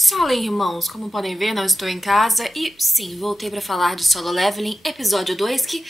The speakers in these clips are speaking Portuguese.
Solem, irmãos, como podem ver, não estou em casa e sim, voltei para falar de Solo Leveling, episódio 2, que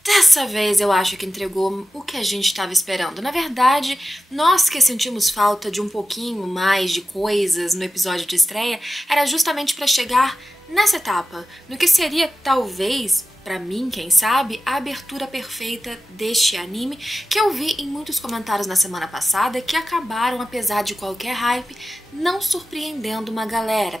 dessa vez eu acho que entregou o que a gente estava esperando. Na verdade, nós que sentimos falta de um pouquinho mais de coisas no episódio de estreia, era justamente para chegar nessa etapa, no que seria talvez para mim, quem sabe, a abertura perfeita deste anime que eu vi em muitos comentários na semana passada que acabaram, apesar de qualquer hype, não surpreendendo uma galera. O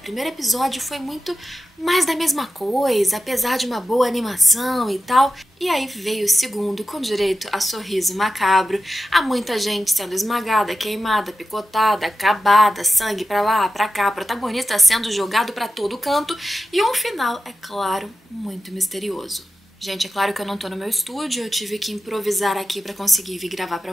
primeiro episódio foi muito mais da mesma coisa, apesar de uma boa animação e tal. E aí veio o segundo com direito a sorriso macabro, a muita gente sendo esmagada, queimada, picotada, acabada, sangue pra lá, pra cá, protagonista sendo jogado para todo canto e um final, é claro, muito misterioso. Gente, é claro que eu não tô no meu estúdio, eu tive que improvisar aqui para conseguir vir gravar para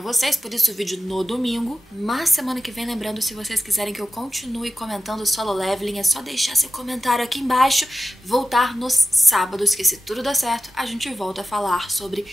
vocês, por isso o vídeo no domingo. Mas semana que vem, lembrando, se vocês quiserem que eu continue comentando solo leveling, é só deixar seu comentário aqui embaixo, voltar nos sábados, que se tudo der certo, a gente volta a falar sobre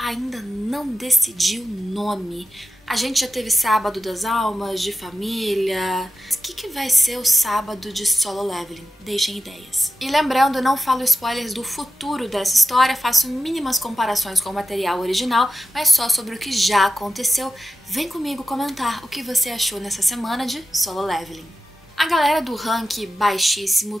ainda não decidi o nome a gente já teve sábado das almas, de família. O que, que vai ser o sábado de solo leveling? Deixem ideias. E lembrando, não falo spoilers do futuro dessa história, faço mínimas comparações com o material original, mas só sobre o que já aconteceu. Vem comigo comentar o que você achou nessa semana de solo leveling. A galera do rank baixíssimo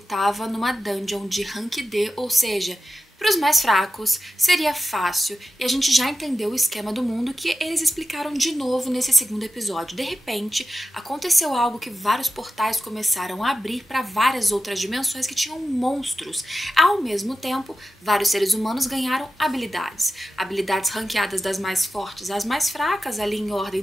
tava numa dungeon de rank D, ou seja, para os mais fracos, seria fácil, e a gente já entendeu o esquema do mundo que eles explicaram de novo nesse segundo episódio. De repente, aconteceu algo que vários portais começaram a abrir para várias outras dimensões que tinham monstros. Ao mesmo tempo, vários seres humanos ganharam habilidades. Habilidades ranqueadas das mais fortes às mais fracas, ali em ordem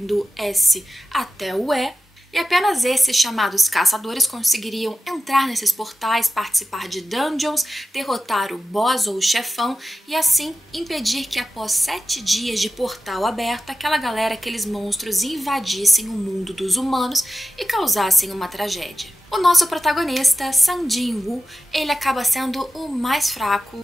do S até o E, e apenas esses chamados caçadores conseguiriam entrar nesses portais, participar de dungeons, derrotar o boss ou o chefão e assim impedir que após sete dias de portal aberto, aquela galera, aqueles monstros invadissem o mundo dos humanos e causassem uma tragédia. O nosso protagonista, Sandin Wu, ele acaba sendo o mais fraco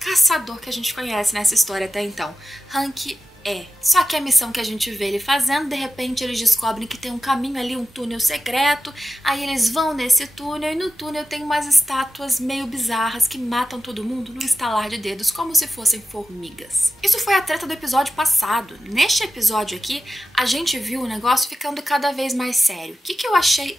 caçador que a gente conhece nessa história até então. Rank é. Só que a missão que a gente vê ele fazendo, de repente eles descobrem que tem um caminho ali, um túnel secreto. Aí eles vão nesse túnel e no túnel tem umas estátuas meio bizarras que matam todo mundo no estalar de dedos, como se fossem formigas. Isso foi a treta do episódio passado. Neste episódio aqui, a gente viu o negócio ficando cada vez mais sério. O que, que eu achei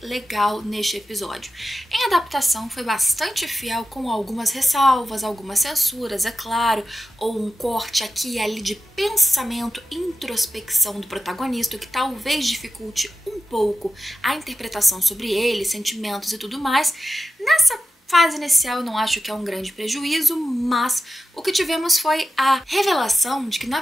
legal neste episódio? Em adaptação, foi bastante fiel com algumas ressalvas, algumas censuras, é claro, ou um corte aqui e ali de pensamento introspecção do protagonista, que talvez dificulte um pouco a interpretação sobre ele, sentimentos e tudo mais. Nessa fase inicial eu não acho que é um grande prejuízo, mas o que tivemos foi a revelação de que na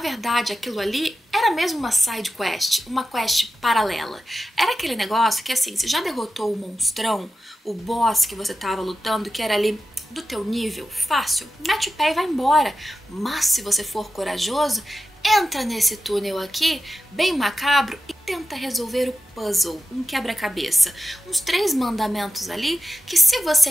verdade aquilo ali era mesmo uma side quest, uma quest paralela. Era aquele negócio que assim, você já derrotou o monstrão, o boss que você estava lutando, que era ali do teu nível, fácil, mete o pé e vai embora. Mas se você for corajoso, entra nesse túnel aqui, bem macabro, e tenta resolver o puzzle, um quebra-cabeça. Uns três mandamentos ali que, se você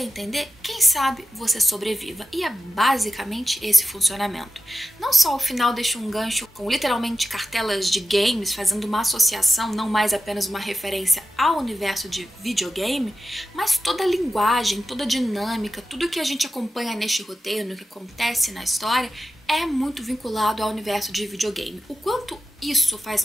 entender, quem sabe você sobreviva. E é basicamente esse funcionamento. Não só o final deixa um gancho com literalmente cartelas de games, fazendo uma associação, não mais apenas uma referência ao universo de videogame, mas toda a linguagem, toda a dinâmica, tudo que a gente acompanha neste roteiro, no que acontece na história, é muito vinculado ao universo de videogame. O quanto isso faz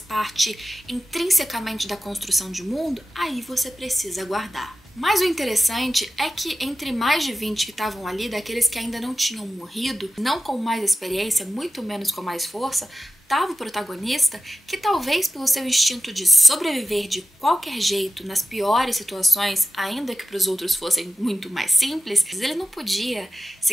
parte intrinsecamente da construção de mundo, aí você precisa guardar. Mas o interessante é que entre mais de 20 que estavam ali, daqueles que ainda não tinham morrido, não com mais experiência, muito menos com mais força, estava o protagonista que talvez pelo seu instinto de sobreviver de qualquer jeito nas piores situações, ainda que para os outros fossem muito mais simples, ele não podia se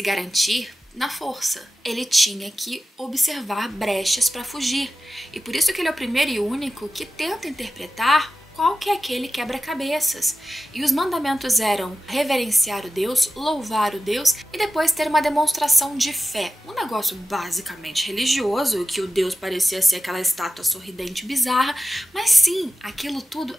garantir na força. Ele tinha que observar brechas para fugir. E por isso que ele é o primeiro e único que tenta interpretar qual que é aquele quebra-cabeças. E os mandamentos eram reverenciar o Deus, louvar o Deus e depois ter uma demonstração de fé. Um negócio basicamente religioso, que o Deus parecia ser aquela estátua sorridente bizarra, mas sim, aquilo tudo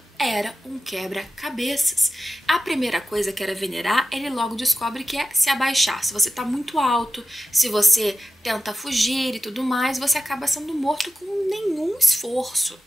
era um quebra-cabeças. A primeira coisa que era venerar, ele logo descobre que é se abaixar. Se você está muito alto, se você tenta fugir e tudo mais, você acaba sendo morto com nenhum esforço.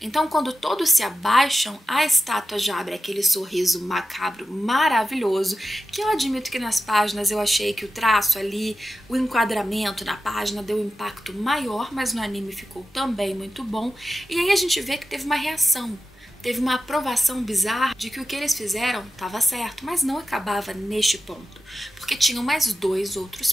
Então, quando todos se abaixam, a estátua já abre aquele sorriso macabro maravilhoso, que eu admito que nas páginas eu achei que o traço ali, o enquadramento na página deu um impacto maior, mas no anime ficou também muito bom. E aí a gente vê que teve uma reação teve uma aprovação bizarra de que o que eles fizeram estava certo, mas não acabava neste ponto, porque tinham mais dois outros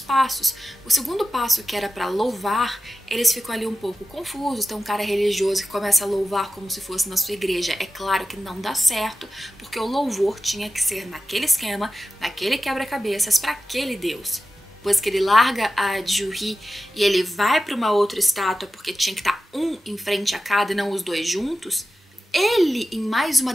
passos. O segundo passo, que era para louvar, eles ficam ali um pouco confusos. Tem um cara religioso que começa a louvar como se fosse na sua igreja. É claro que não dá certo, porque o louvor tinha que ser naquele esquema, naquele quebra-cabeças, para aquele Deus depois que ele larga a Juhi e ele vai para uma outra estátua porque tinha que estar tá um em frente a cada e não os dois juntos, ele, em mais uma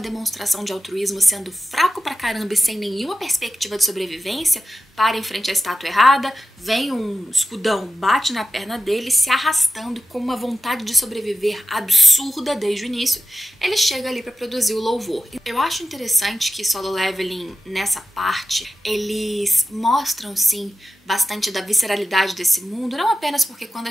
demonstração de altruísmo, sendo fraco pra caramba e sem nenhuma perspectiva de sobrevivência, para em frente à estátua errada, vem um escudão, bate na perna dele, se arrastando com uma vontade de sobreviver absurda desde o início. Ele chega ali para produzir o louvor. Eu acho interessante que Solo Leveling, nessa parte, eles mostram sim bastante da visceralidade desse mundo, não apenas porque quando a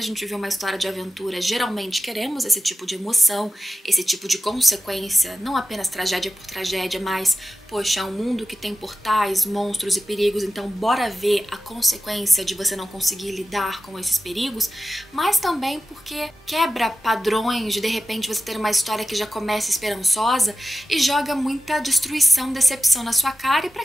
gente vê uma história de aventura, geralmente queremos esse tipo de emoção, esse tipo de consequência, não apenas tragédia por tragédia, mas, poxa, é um mundo que tem portais, monstros e perigos, então bora ver a consequência de você não conseguir lidar com esses perigos, mas também porque quebra padrões de de repente você ter uma história que já começa esperançosa e joga muita destruição, decepção na sua cara, e para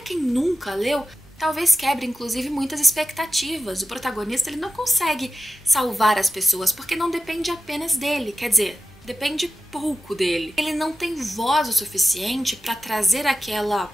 quem nunca leu, talvez quebre inclusive muitas expectativas. O protagonista ele não consegue salvar as pessoas porque não depende apenas dele, quer dizer, depende pouco dele. Ele não tem voz o suficiente para trazer aquela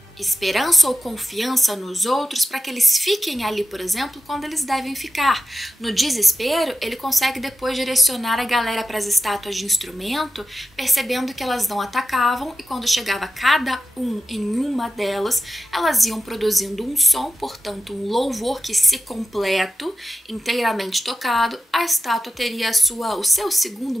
esperança ou confiança nos outros para que eles fiquem ali, por exemplo, quando eles devem ficar. No desespero, ele consegue depois direcionar a galera para as estátuas de instrumento, percebendo que elas não atacavam e quando chegava cada um em uma delas, elas iam produzindo um som, portanto, um louvor que se completo, inteiramente tocado, a estátua teria sua, o seu segundo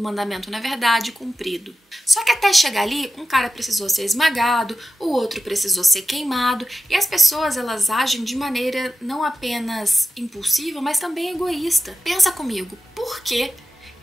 mandamento, na verdade, cumprido. Só que até chegar ali, um cara precisou ser esmagado, o outro precisou ser queimado, e as pessoas elas agem de maneira não apenas impulsiva, mas também egoísta. Pensa comigo, por que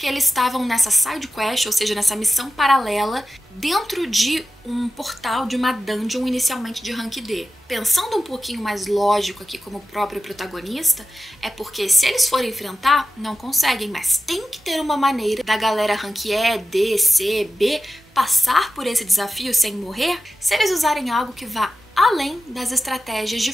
que eles estavam nessa side quest, ou seja, nessa missão paralela, dentro de um portal de uma dungeon inicialmente de rank D. Pensando um pouquinho mais lógico aqui como o próprio protagonista, é porque se eles forem enfrentar, não conseguem, mas tem que ter uma maneira da galera rank E, D, C, B passar por esse desafio sem morrer, se eles usarem algo que vá além das estratégias de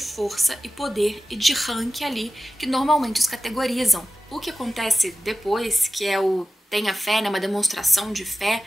força e poder e de rank ali que normalmente os categorizam. O que acontece depois, que é o tenha fé, né, uma demonstração de fé,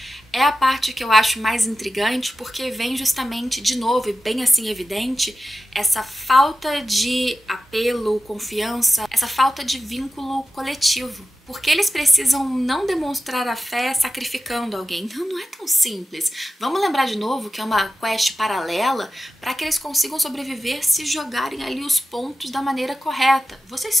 é a parte que eu acho mais intrigante porque vem justamente de novo e bem assim evidente essa falta de apelo, confiança, essa falta de vínculo coletivo. Porque eles precisam não demonstrar a fé sacrificando alguém. Não, não é tão simples. Vamos lembrar de novo que é uma quest paralela para que eles consigam sobreviver se jogarem ali os pontos da maneira correta. Vocês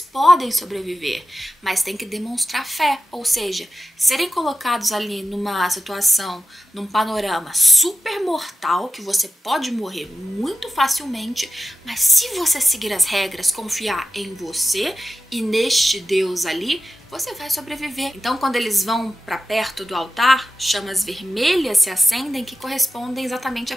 podem sobreviver, mas tem que demonstrar fé, ou seja, serem colocados ali numa situação, num panorama super mortal que você pode morrer muito facilmente, mas se você seguir as regras, confiar em você e neste Deus ali, você vai sobreviver. Então, quando eles vão para perto do altar, chamas vermelhas se acendem que correspondem exatamente à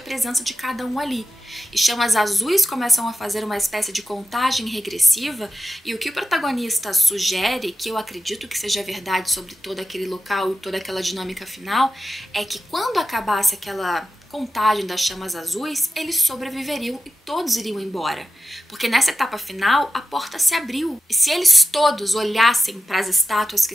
presença de cada um ali. E chamas azuis começam a fazer uma espécie de contagem regressiva, e o que o protagonista sugere, que eu acredito que seja verdade sobre todo aquele local e toda aquela dinâmica final, é que quando acabasse aquela contagem das chamas azuis, eles sobreviveriam e todos iriam embora. Porque nessa etapa final, a porta se abriu. E se eles todos olhassem para as estátuas que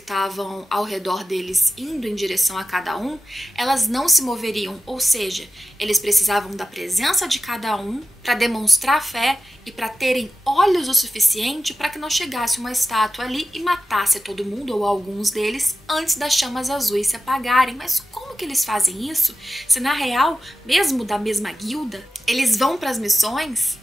estavam ao redor deles, indo em direção a cada um, elas não se moveriam. Ou seja, eles precisavam da presença de cada um para demonstrar fé e para terem olhos o suficiente para que não chegasse uma estátua ali e matasse todo mundo ou alguns deles antes das chamas azuis se apagarem. Mas que eles fazem isso? Se na real, mesmo da mesma guilda, eles vão para as missões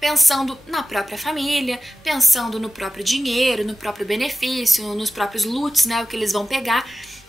pensando na própria família, pensando no próprio dinheiro, no próprio benefício, nos próprios loots, né, o que eles vão pegar.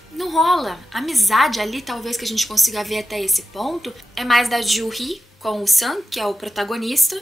Não rola. Amizade ali, talvez que a gente consiga ver até esse ponto, é mais da Juhi com o Sam, que é o protagonista,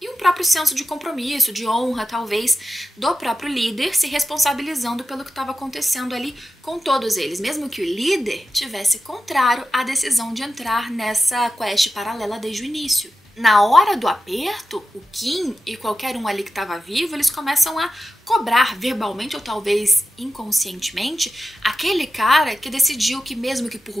próprio senso de compromisso, de honra, talvez, do próprio líder se responsabilizando pelo que estava acontecendo ali com todos eles, mesmo que o líder tivesse contrário à decisão de entrar nessa quest paralela desde o início. Na hora do aperto, o Kim e qualquer um ali que estava vivo, eles começam a cobrar verbalmente ou talvez inconscientemente aquele cara que decidiu que mesmo que por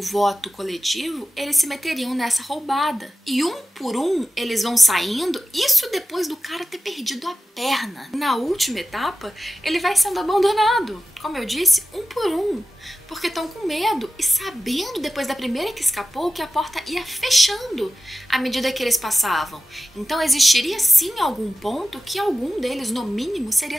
voto coletivo, eles se meteriam nessa roubada. E um por um eles vão saindo, isso depois do cara ter perdido a perna. Na última etapa, ele vai sendo abandonado, como eu disse, um por um porque estão com medo e sabendo depois da primeira que escapou que a porta ia fechando à medida que eles passavam. Então existiria sim algum ponto que algum deles, no mínimo, seria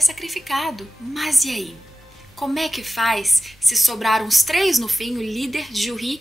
sacrificado. Mas e aí? Como é que faz se sobraram os três no fim, o líder, Juhi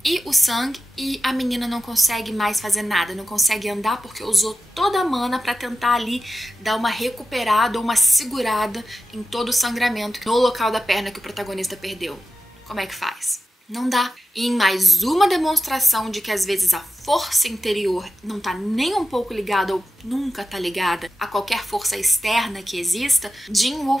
e o Sang, e a menina não consegue mais fazer nada, não consegue andar porque usou toda a mana para tentar ali dar uma recuperada ou uma segurada em todo o sangramento no local da perna que o protagonista perdeu. Como é que faz? Não dá. E em mais uma demonstração de que às vezes a força interior não está nem um pouco ligada ou nunca está ligada a qualquer força externa que exista, Jin Woo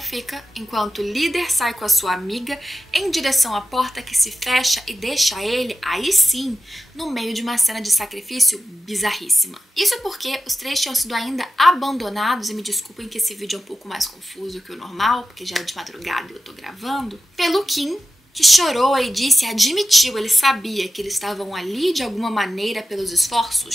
fica enquanto o líder sai com a sua amiga em direção à porta que se fecha e deixa ele, aí sim, no meio de uma cena de sacrifício bizarríssima. Isso porque os três tinham sido ainda abandonados, e me desculpem que esse vídeo é um pouco mais confuso que o normal, porque já é de madrugada e eu tô gravando, pelo Kim, que chorou e disse, admitiu, ele sabia que eles estavam ali de alguma maneira pelos esforços,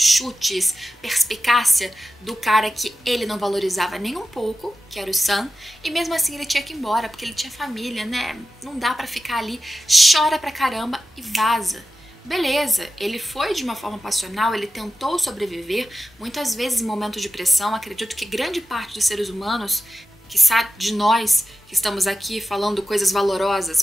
chutes, perspicácia do cara que ele não valorizava nem um pouco, que era o Sam, e mesmo assim ele tinha que ir embora, porque ele tinha família, né? Não dá para ficar ali, chora pra caramba e vaza. Beleza, ele foi de uma forma passional, ele tentou sobreviver, muitas vezes em momentos de pressão. Acredito que grande parte dos seres humanos que de nós que estamos aqui falando coisas valorosas,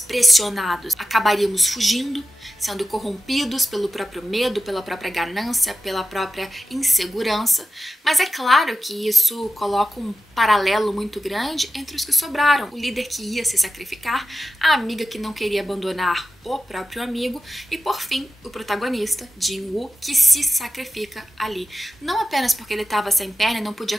pressionados, acabaríamos fugindo, sendo corrompidos pelo próprio medo, pela própria ganância, pela própria insegurança. Mas é claro que isso coloca um paralelo muito grande entre os que sobraram: o líder que ia se sacrificar, a amiga que não queria abandonar o próprio amigo e, por fim, o protagonista, Jin Woo, que se sacrifica ali. Não apenas porque ele estava sem perna e não podia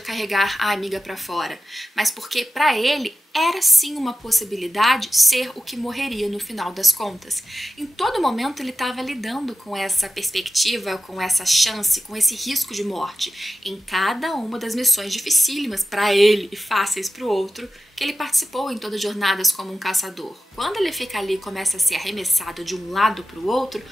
carregar a amiga para fora, mas porque para ele era sim uma possibilidade ser o que morreria no final das contas. Em todo momento ele estava lidando com essa perspectiva, com essa chance, com esse risco de morte em cada uma das missões dificílimas para ele e fáceis para o outro que ele participou em todas as jornadas como um caçador. Quando ele fica ali e começa a ser arremessado de um lado para o outro,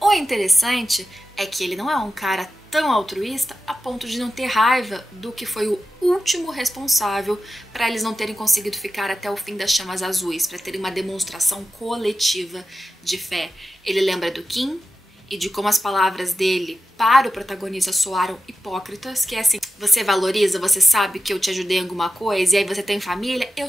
o interessante é que ele não é um cara tão altruísta a ponto de não ter raiva do que foi o último responsável para eles não terem conseguido ficar até o fim das chamas azuis, para terem uma demonstração coletiva de fé. Ele lembra do Kim e de como as palavras dele para o protagonista soaram hipócritas, que é assim, você valoriza, você sabe que eu te ajudei em alguma coisa, e aí você tem família, eu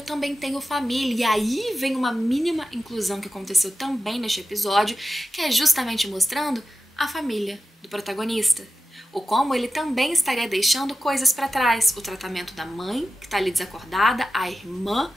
também tenho família. E aí vem uma mínima inclusão que aconteceu também neste episódio, que é justamente mostrando a família do protagonista ou como ele também estaria deixando coisas para trás. O tratamento da mãe, que está ali desacordada, a irmã,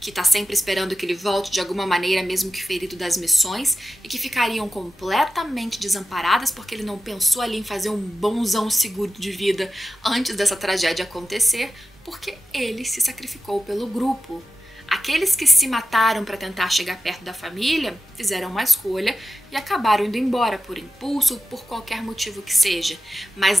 que está sempre esperando que ele volte de alguma maneira, mesmo que ferido das missões, e que ficariam completamente desamparadas porque ele não pensou ali em fazer um bonzão seguro de vida antes dessa tragédia acontecer, porque ele se sacrificou pelo grupo. Aqueles que se mataram para tentar chegar perto da família fizeram uma escolha e acabaram indo embora por impulso, por qualquer motivo que seja. Mas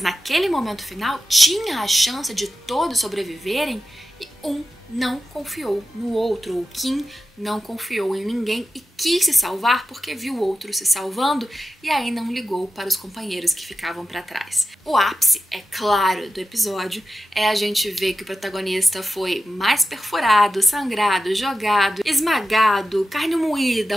naquele momento final tinha a chance de todos sobreviverem e um não confiou no outro, ou Kim não confiou em ninguém e quis se salvar porque viu o outro se salvando e aí não ligou para os companheiros que ficavam para trás. O ápice, é claro, do episódio é a gente ver que o protagonista foi mais perfurado, sangrado, jogado, esmagado, carne moída,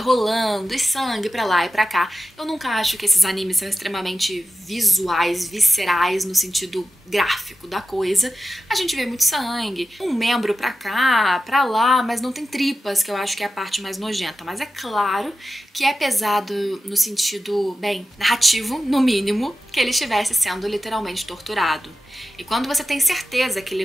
rolando e sangue para lá e para cá. Eu nunca acho que esses animes são extremamente visuais, viscerais no sentido gráfico da coisa. A gente vê muito sangue, um membro para cá, para lá, mas não tem tripas, que eu acho que é a parte mais nojenta. Mas é claro que é pesado no sentido, bem, narrativo, no mínimo, que ele estivesse sendo literalmente torturado. E quando você tem certeza que ele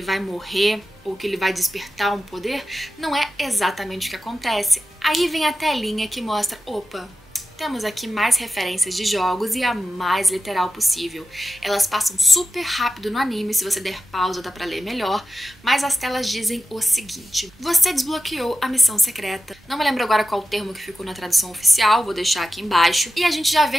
vai morrer ou que ele vai despertar um poder, não é exatamente o que acontece. Aí vem a telinha que mostra, opa, temos aqui mais referências de jogos e a mais literal possível. Elas passam super rápido no anime, se você der pausa dá pra ler melhor, mas as telas dizem o seguinte: Você desbloqueou a missão secreta. Não me lembro agora qual o termo que ficou na tradução oficial, vou deixar aqui embaixo. E a gente já vê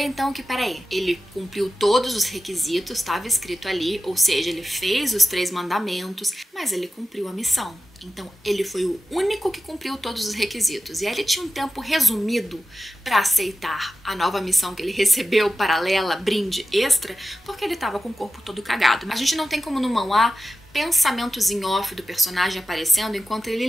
então que, peraí, ele cumpriu todos os requisitos, estava escrito ali, ou seja, ele fez os três mandamentos, mas ele cumpriu a missão. Então, ele foi o único que cumpriu todos os requisitos. E ele tinha um tempo resumido para aceitar a nova missão que ele recebeu, paralela, brinde extra, porque ele estava com o corpo todo cagado. A gente não tem como no manhwa pensamentos em off do personagem aparecendo enquanto ele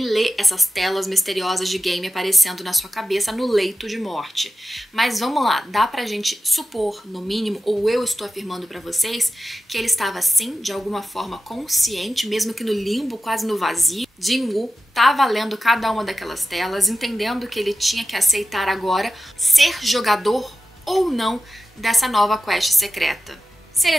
lê essas telas misteriosas de game aparecendo na sua cabeça no leito de morte. Mas vamos lá, dá pra gente supor, no mínimo, ou eu estou afirmando para vocês, que ele estava sim, de alguma forma consciente, mesmo que no limbo, quase no vazio. Jin-woo estava lendo cada uma daquelas telas, entendendo que ele tinha que aceitar agora ser jogador ou não dessa nova quest secreta. Se ele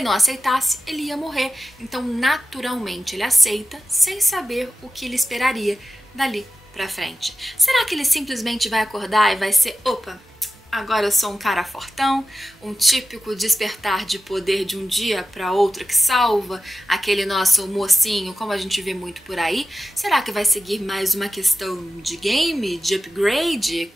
não aceitasse, ele ia morrer. Então, naturalmente, ele aceita sem saber o que ele esperaria dali pra frente. Será que ele simplesmente vai acordar e vai ser, opa, agora eu sou um cara fortão, um típico despertar de poder de um dia para outro que salva aquele nosso mocinho, como a gente vê muito por aí? Será que vai seguir mais uma questão de game, de upgrade?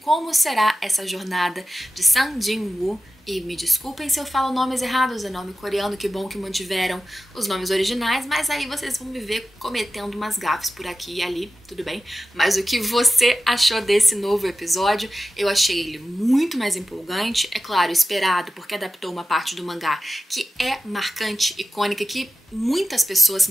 Como será essa jornada de Sang Jin-woo e me desculpem se eu falo nomes errados, é nome coreano, que bom que mantiveram os nomes originais, mas aí vocês vão me ver cometendo umas gafes por aqui e ali, tudo bem? Mas o que você achou desse novo episódio? Eu achei ele muito mais empolgante, é claro, esperado, porque adaptou uma parte do mangá que é marcante, icônica, que muitas pessoas se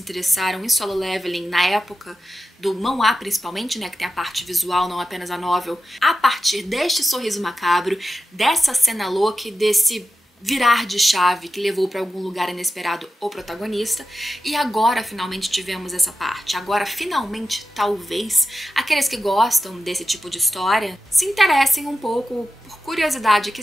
interessaram em solo leveling na época do manhwa principalmente, né, que tem a parte visual, não apenas a novel, a partir deste sorriso macabro, dessa cena louca, desse virar de chave que levou para algum lugar inesperado o protagonista. E agora finalmente tivemos essa parte. Agora finalmente, talvez, aqueles que gostam desse tipo de história se interessem um pouco, por curiosidade que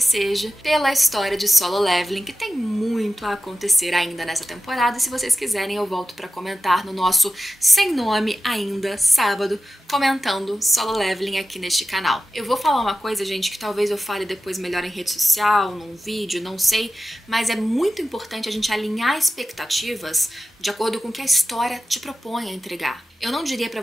seja, pela história de Solo Leveling, que tem muito a acontecer ainda nessa temporada. Se vocês quiserem, eu volto para comentar no nosso sem nome ainda sábado, comentando Solo Leveling aqui neste canal. Eu vou falar uma coisa, gente, que talvez eu fale depois melhor em rede social, num vídeo, não sei, mas é muito importante a gente alinhar expectativas de acordo com o que a história te propõe a entregar. Eu não diria para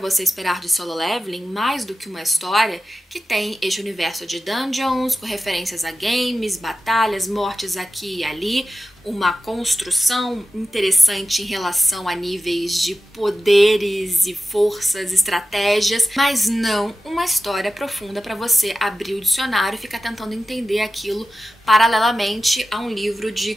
você esperar de Solo Leveling mais do que uma história que tem este universo de dungeons, com referências a games, batalhas, mortes aqui e ali, uma construção interessante em relação a níveis de poderes e forças, estratégias, mas não uma história profunda para você abrir o dicionário e ficar tentando entender aquilo paralelamente a um livro de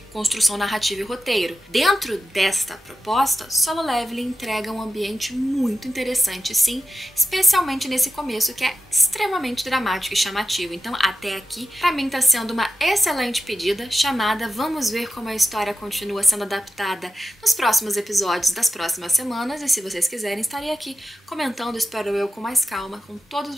construção narrativa e roteiro. Dentro desta proposta, Solo Leveling entrega um ambiente muito interessante, sim, especialmente nesse começo que é extremamente dramático e chamativo. Então, até aqui, para mim tá sendo uma excelente pedida chamada Vamos ver como a história continua sendo adaptada nos próximos episódios das próximas semanas e se vocês quiserem, estarei aqui comentando, espero eu, com mais calma com todos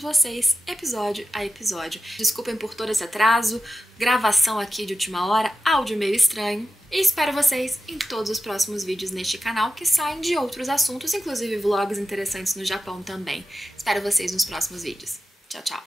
vocês, episódio a episódio. Desculpem por todo esse atraso, gravação aqui de última hora, áudio meio estranho. E espero vocês em todos os próximos vídeos neste canal que saem de outros assuntos, inclusive vlogs interessantes no Japão também. Espero vocês nos próximos vídeos. Tchau, tchau!